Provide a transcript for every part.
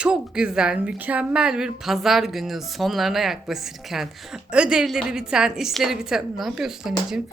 Çok güzel, mükemmel bir pazar günü sonlarına yaklaşırken ödevleri biten, işleri biten... Ne yapıyorsun anneciğim?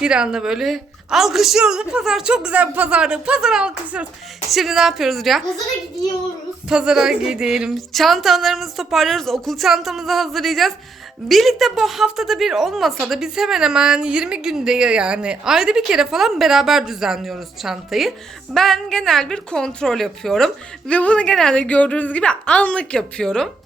Bir anda böyle alkışlıyoruz. Bu pazar çok güzel bir pazardı. Pazar alkışlıyoruz. Şimdi ne yapıyoruz Rüya? Pazara gidiyoruz. Pazara gidelim. Çantalarımızı toparlıyoruz. Okul çantamızı hazırlayacağız. Birlikte bu haftada bir olmasa da biz hemen hemen 20 günde yani ayda bir kere falan beraber düzenliyoruz çantayı. Ben genel bir kontrol yapıyorum. Ve bunu genelde gördüğünüz gibi anlık yapıyorum.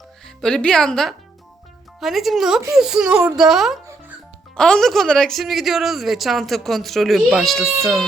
Böyle bir anda Anneciğim ne yapıyorsun orada? Anlık olarak şimdi gidiyoruz ve çanta kontrolü başlasın.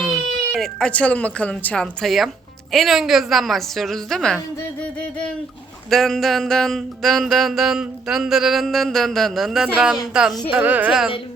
Evet açalım bakalım çantayı. En ön gözden başlıyoruz değil mi? Dın dı dı dı dın. Dın dın dın dın dın dın dın dın dın dın dın dın dın dın dın Şey.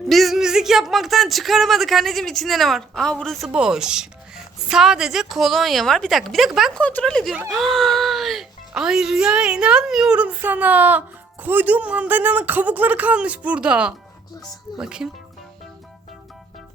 Biz müzik yapmaktan çıkaramadık anneciğim içinde ne var? Aa burası boş. Sadece kolonya var. Bir dakika bir dakika ben kontrol ediyorum. Ay, Rüya inanmıyorum sana. Koyduğum mandalina'nın kabukları kalmış burada. Bakayım.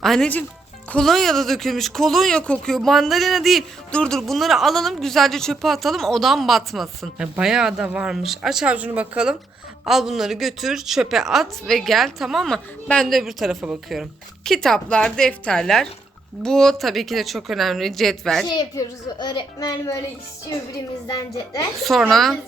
Anneciğim kolonya da dökülmüş. Kolonya kokuyor. Mandalina değil. Dur dur bunları alalım güzelce çöpe atalım odan batmasın. Ya, bayağı da varmış. Aç avucunu bakalım. Al bunları götür çöpe at ve gel tamam mı? Ben de öbür tarafa bakıyorum. Kitaplar, defterler. Bu tabii ki de çok önemli. Cetvel. Şey yapıyoruz öğretmen böyle istiyor birimizden cetvel. Sonra?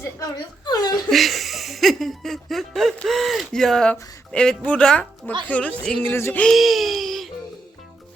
Ya evet burada bakıyoruz Ay, İngilizce.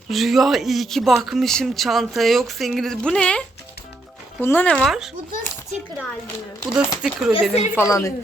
Rüya iyi ki bakmışım çantaya yoksa İngiliz. Bu ne? Bunda ne var? Bu da sticker albümü. Bu da sticker ödevim falan. ben?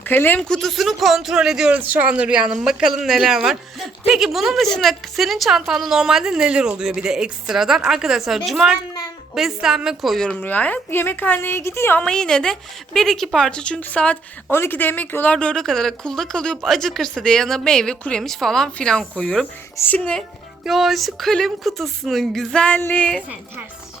Kalem kutusunu kontrol ediyoruz şu anda Rüya'nın. Bakalım neler var. Peki bunun dışında senin çantanda normalde neler oluyor bir de ekstradan? Arkadaşlar cuma Beslenmem oluyor. beslenme koyuyorum Rüya'ya. Yemekhaneye gidiyor ama yine de bir iki parça. Çünkü saat 12'de yemek yiyorlar 4'e kadar okulda kalıyor. Acıkırsa diye yanına meyve, kuru yemiş falan filan koyuyorum. Şimdi ya şu kalem kutusunun güzelliği. Sen ters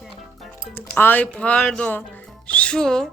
şöyle bak. Ay pardon. Şu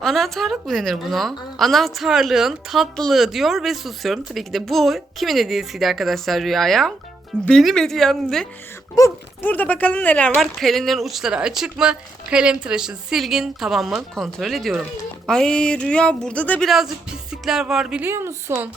anahtarlık mı denir buna? Ana- ana- Anahtarlığın tatlılığı diyor ve susuyorum. Tabii ki de bu kimin hediyesiydi arkadaşlar Rüya'ya? Benim hediyemdi. Bu burada bakalım neler var. Kalemlerin uçları açık mı? Kalem tıraşı silgin tamam mı? Kontrol ediyorum. Ay Rüya burada da birazcık pislikler var biliyor musun?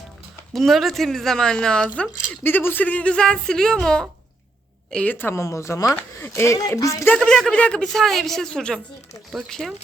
Bunları da temizlemen lazım. Bir de bu silgi güzel siliyor mu? İyi tamam o zaman. Ee, Evet, biz, bir dakika bir dakika bir dakika bir saniye bir şey soracağım. Bakayım.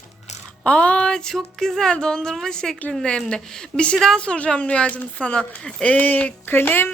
Aa çok güzel dondurma şeklinde hem de. Bir şey daha soracağım Rüyacığım sana. Ee, kalem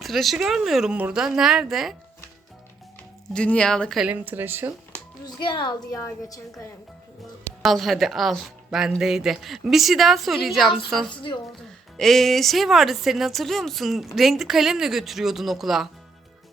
tıraşı görmüyorum burada. Nerede? Dünyalı kalem tıraşın. Rüzgar aldı ya geçen kalem kutumdan. Al hadi al. Bendeydi. Bir şey daha söyleyeceğim Dünya sana. sarsılıyordu. Ee, şey vardı senin hatırlıyor musun? Renkli kalemle götürüyordun okula.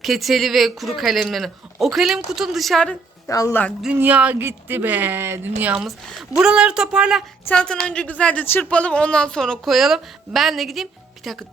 Keçeli ve kuru kalemlerini. O kalem kutun dışarı. Allah dünya gitti be dünyamız. Buraları toparla. Çantanı önce güzelce çırpalım ondan sonra koyalım. Ben de gideyim. Bir dakika.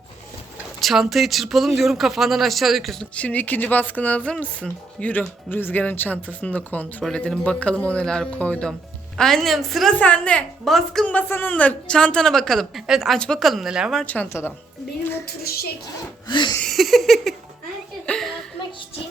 Çantayı çırpalım diyorum kafandan aşağı döküyorsun. Şimdi ikinci baskına hazır mısın? Yürü Rüzgar'ın çantasını da kontrol edelim. Bakalım o neler koydum. Annem sıra sende. Baskın basanındır. Çantana bakalım. Evet aç bakalım neler var çantada. Benim oturuş şeklim. Herkese dağıtmak için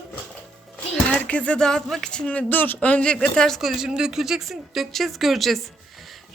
değil. Herkese dağıtmak için mi? Dur. Öncelikle ters koy. Şimdi döküleceksin. Dökeceğiz göreceğiz.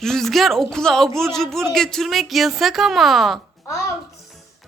Rüzgar okula abur cubur götürmek yasak ama. Out.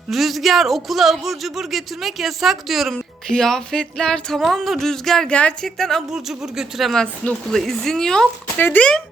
Rüzgar okula abur cubur götürmek yasak diyorum. Kıyafetler tamam da Rüzgar gerçekten abur cubur götüremezsin okula. İzin yok dedim.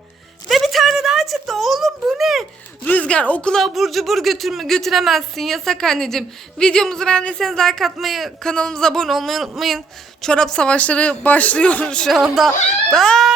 Ve bir tane daha çıktı. Oğlum bu ne? Rüzgar okula abur cubur götürme, götüremezsin. Yasak anneciğim. Videomuzu beğendiyseniz like atmayı, kanalımıza abone olmayı unutmayın. Çorap savaşları başlıyor şu anda. Bye.